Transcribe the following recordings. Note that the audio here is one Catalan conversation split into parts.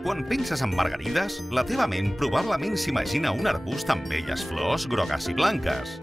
Quan penses en margarides, la teva ment probablement s'imagina un arbust amb belles flors grogues i blanques.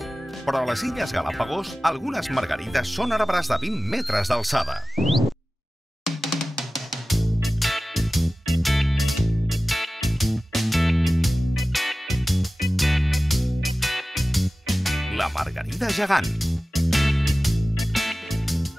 Però a les Illes Galàpagos, algunes margarides són arbres de 20 metres d'alçada. La margarida gegant.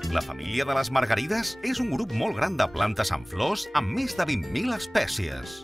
La família de les margarides és un grup molt gran de plantes amb flors amb més de 20.000 espècies.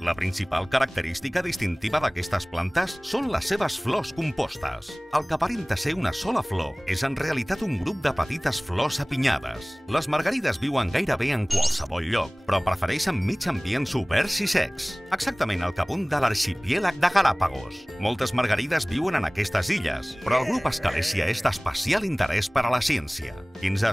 La principal característica distintiva d'aquestes plantes són les seves flors compostes. El que aparenta ser una sola flor és en realitat un grup de petites flors apinyades. Les margarides viuen gairebé en qualsevol lloc, però prefereixen mig ambients oberts i secs, exactament al cappunt de l'arxipièlag de Galàpagos. Moltes margarides viuen en aquestes illes, però el grup Escalèsia és d'especial interès per a la ciència. 15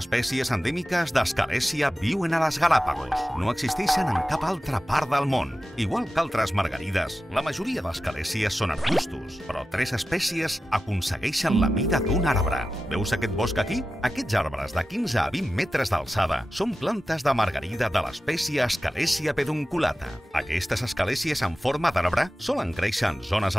espècies endèmiques d'Escalèsia viuen a les Galàpagos. No existeixen en cap altra part del món. Igual Igual que altres margarides, la majoria dels calècies són arbustos, però tres espècies aconsegueixen la mida d'un arbre. Veus aquest bosc aquí? Aquests arbres de 15 a 20 metres d'alçada són plantes de margarida de l'espècie Escalèsia pedunculata. Aquestes escalèsies en forma d'arbre solen créixer en zones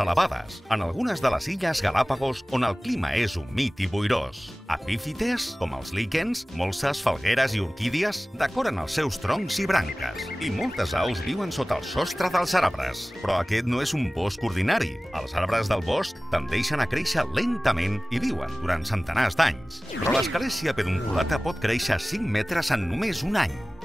elevades, en algunes de les illes Galàpagos on el clima és humit i boirós. Epífites, com els líquens, molses, falgueres i orquídies, decoren els seus troncs i branques. I moltes aus viuen sota el sostre dels arbres. Però aquest no és un bosc ordinari. Els arbres del bosc tendeixen a créixer lentament i viuen durant centenars d'anys. Però l'escalèsia pedunculata pot créixer 5 metres en només un any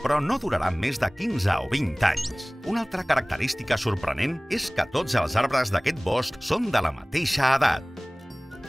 però no durarà més de 15 o 20 anys. Una altra característica sorprenent és que tots els arbres d'aquest bosc són de la mateixa edat.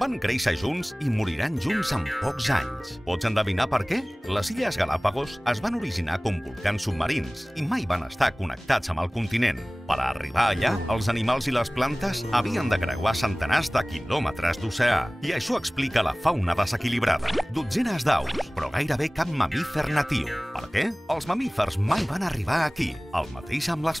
Van créixer junts i moriran junts en pocs anys. Pots endevinar per què? Les Illes Galàpagos es van originar com volcans submarins i mai van estar connectats amb el continent. Per arribar allà, els animals i les plantes havien de creuar centenars de quilòmetres d'oceà. I això explica la fauna desequilibrada. Dotzenes d'aus, però gairebé cap mamífer natiu. Per què? Els mamífers mai van arribar aquí. El mateix amb les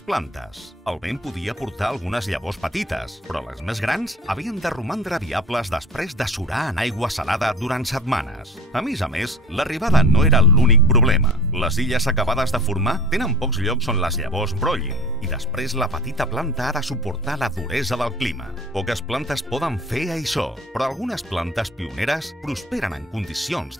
plantes. El vent podia portar algunes llavors petites, però les més grans havien de romandre viables després de surar en aigua salada durant setmanes. A més a més, l'arribada no era l'únic problema. Les illes acabades de formar tenen pocs llocs on les llavors brollin, i després la petita planta ha de suportar la duresa del clima. Poques plantes poden fer això, però algunes plantes pioneres prosperen en condicions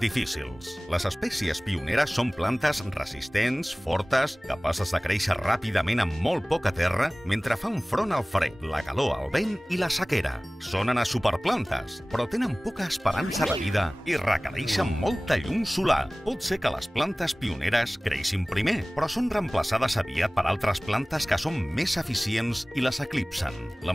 difícils. Les espècies pioneres són plantes resistents, fortes, capaces de créixer ràpidament amb molt poca terra, mentre fan front al fred, la calor, el vent i la sequera. Sonen a superplantes, però tenen poca esperança de vida i requereixen molta llum solar. Pot ser que les plantes pioneres creixin primer, però són reemplaçades aviat per altres plantes que són més eficients i les eclipsen. La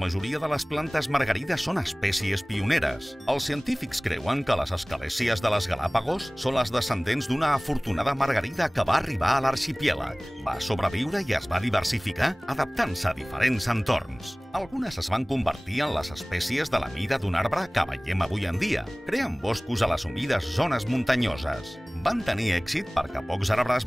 majoria de les plantes margarides són espècies pioneres. Els científics creuen que les escalèsies de les Galàpagos són les descendents d'una afortunada margarida que va arribar a l'arxipièlag. Va sobreviure i es va diversificar adaptant-se a diferents entorns. Algunes es van convertir en les espècies de la mida d'un arbre que veiem avui en dia. Creen boscos a les humides zones muntanyoses. Van tenir èxit perquè pocs arbres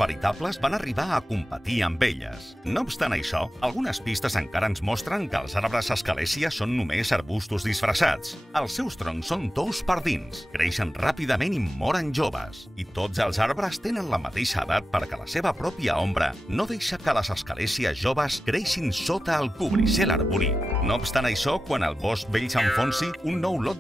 veritables van arribar a competir amb elles. No obstant això, algunes pistes encara ens mostren que els arbres escalèsia són només arbustos disfressats. Els seus troncs són tous per dins, creixen ràpidament i moren joves. I tots els arbres tenen la mateixa edat perquè la seva pròpia ombra no deixa que les escalèsies joves creixin sota el cobricel arborit. No obstant això, quan el bosc vell s'enfonsi, un nou lot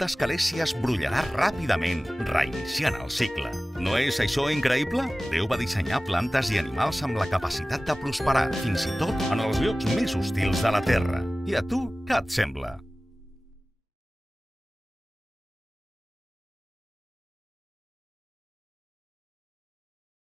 d'escalèsies brollarà ràpidament, reiniciant el cicle. No és això increïble? Déu va dissenyar plantes i animals amb la capacitat de prosperar, fins i tot en els llocs més hostils de la Terra. I a tu, què et sembla?